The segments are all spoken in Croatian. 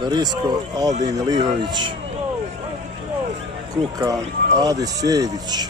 Berisko, Aldin Lihović, Kukan, Adi Sejdić.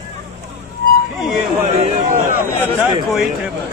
Tako i treba.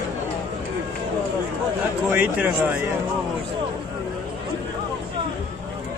Tako i treba je.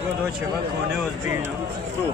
God hoće ovako neozbiljno. 100%.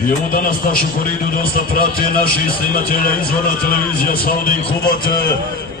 I ovu danas našu koridu dosta prate naši snimatelja izvorna televizija Saudin Kubat,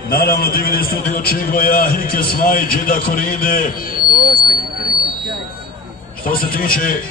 naravno DVD studio Čigoja, Hike Smaj, Džida Koride. Što se tiče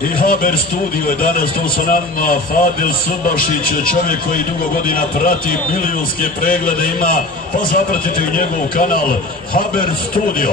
i Haber studio je danas tu sa nama Fadil Subašić, čovjek koji dugo godina prati milijunske preglede ima, pa zapratite i njegov kanal Haber studio.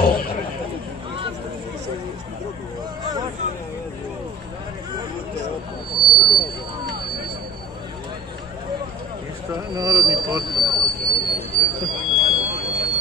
Narodni portal?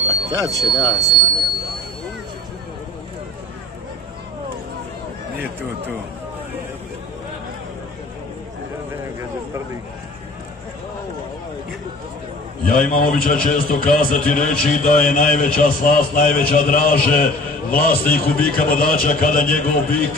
A kad će nas? Nije to to. Ja imam običaj često kazati reći da je najveća slast, najveća draže vlasniku bika vodača kada njegov bik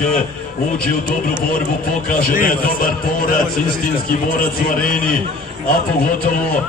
uđe u dobru borbu, pokaže da je dobar borac, istinski borac u areni, a pogotovo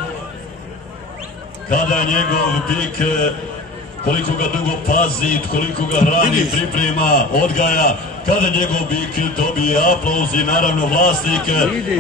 kada njegov bik koliko ga dugo pazi, koliko ga hrani, priprema, odgaja, kada njegov bik dobije aplauz i naravno vlasnik,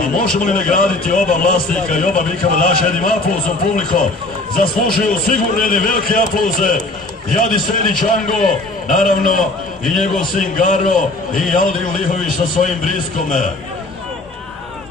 a možemo li nagraditi oba vlasnika i oba bika vodača jednim aplauzom publiko, zaslužuju sigurno jedne velike aplauze, Jadi Sedi Čango, naravno i njegov sin Garo i Aldin Lihović sa svojim briskom.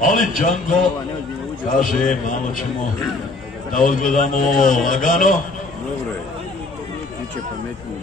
Ali Čango kaže malo ćemo da odgledamo lagano. Dobro je. Biće pametniji.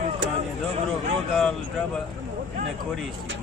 Kukan je dobro droga, ali zdrava ne koristi.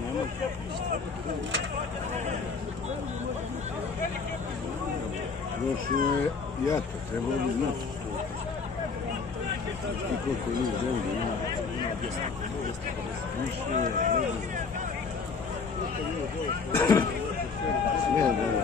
Još je jato, trebalo bi znati. I koliko njih ovdje ima. Više je, Sve je dobro.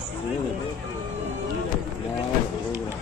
Sve je dobro. Bravo, dobro.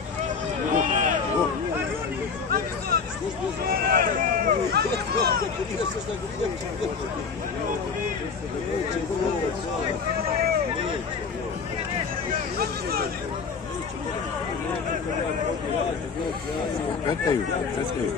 Petaju, petaju.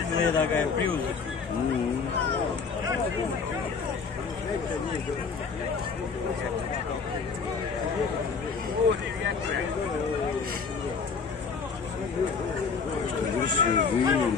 Izgleda ga je priuzeo. Više vino.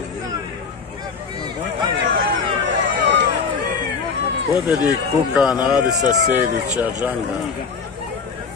Pobjedi Kuka Nadisa Sedića Džanga.